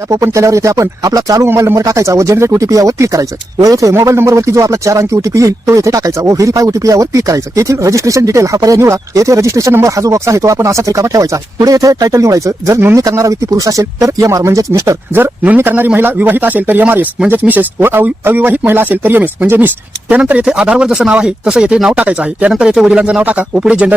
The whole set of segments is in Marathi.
ॲप ओपन केल्यावर येथे आपण आपला चालू मोबाईल नंबर टाकायचा व जनरेट ओटीपी यावर क्लिक करायचं. व येथे मोबाईल नंबरवरती जो आपला चार अंकी ओटीपी येईल तो येथे टाकायचा व व्हेरीफाय ओटीपी यावर क्लिक करायचं. येथील रजिस्ट्रेशन डिटेल हा पर्याय निवडा. येथे रजिस्ट्रेशन नंबर हा जो बॉक्स आहे तो आपण असाच रिकामा ठेवायचा आहे. पुढे येथे टायटल निवडायचं. जर नोंदणी करणारा व्यक्ती पुरुष असेल तर एम आर म्हणजेच मिस्टर जर नोंदणी करणारी महिला विवाहित असेल तर एम आर एस म्हणजेच मिसेस व अविवाहित महिला असेल तर एम एस म्हणजे मिस त्यानंतर येथे आधारवर जसं नाव आहे तसं येथे नाव टाकायचं आहे. त्यानंतर येथे वडिलांचं नाव टाका व पुढे जेंडर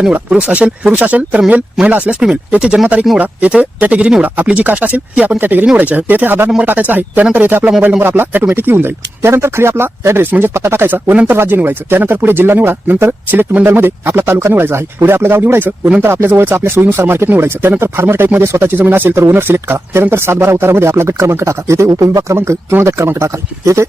निवडा. पुरुष असेल पुरुष असेल तर मेल महिला असल्यास फिमेल येथे जन्मतारीख निवडा. येथे कॅटेगरी निवडा. आपली जी कास्ट असेल ती आपण कॅटेगरी निवडायची. आहे. येथे आधार नंबर टाकायचा आहे. त्यानंतर येथे आपला मोबाईल नंबर आपला ऑटोमॅटिक येऊन जाईल. त्यानंतर खाली आपला ऍड्रेस म्हणजे पत्ता टाकायचा व नंतर राज्य निवडायचं. त्यानंतर पुढे जिल्हा निवडा. नंतर सिलेक्ट मंडळमध्ये आपला तालुका निवडायचा आहे. पुढे आपलं गाव निवडायचं व नंतर आपल्या जवळचं आपल्या सोयीनुसार मार्केट निवडायचं. त्यानंतर फार्मर टाईपमध्ये स्वतःची जमीन असेल तर ओनर सिलेक्ट करा. त्यानंतर सात बारा उतारामध्ये आपला गट क्रमांक टाका. येथे उपविभाग क्रमांक किंवा गट क्रमांक टाका. येथे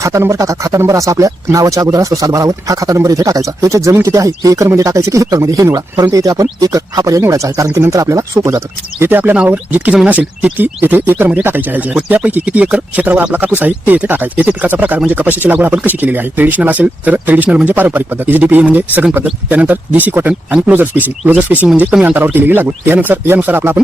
खाता नंबर टाका. खाता नंबर असा आपल्या नावाच्या अगोदर असतो सात बारावर हा खाता नंबर इथे टाकायचा. येथे जमीन किती आहे हे एकरमध्ये टाकायचे की हेक्टरमध्ये हे निवडा. परंतु येथे आपण एकर हा पर्याय निवडायचा आहे. कारण की नंतर आपल्याला सोपं जातं. येथे आपल्या नावावर जितकी जमीन असेल तितकी येथे एकरमध्ये टाकायची आहे. व त्यापैकी किती एकर क्षेत्रावर आपला कापूस आहे ते येथे टाकायचे. येथे पिकाचा प्रकार म्हणजे कपाशीची लागवड आपण कशी केलेली आहे? ट्रेडिशनल असेल तर ट्रेडिशनल म्हणजे पारंपरिक पद्धत. एचडीपी म्हणजे सघन पद्धत. त्यानंतर डीसी कॉटन आणि क्लोजर स्पेसिंग क्लोजर स्पेसिंग म्हणजे कमी अंतरावर केलेली लागवड. यानुसार यानुसार आपला आपण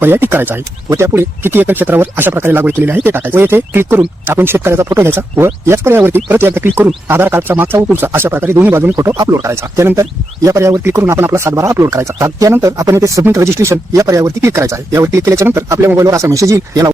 पर्याय टिक करायचा आहे. व त्यापुढे किती एकर क्षेत्रावर अशा प्रकारे लागवड केलेली आहे ते टाकायचं. व येथे क्लिक करून आपण शेतकऱ्याचा फोटो घ्यायचा व याच पर्यायावरती परत एकदा क्लिक करून आधार कार्डचा मागचा व पुढचा अशा प्रकारे दोन्ही बाजूने फोटो अपलोड करायचा. त्यानंतर या पर्यायावर क्लिक करून आपण आपला सातबारा अपलोड करायचा. त्यानंतर आपण येथे सबमिट रजिस्ट्रेशन या पर्यायावरती क्लिक करायचं आहे. यावर क्लिक केल्यानंतर आपल्या मोबाईलवर असा मेसेज येईल याला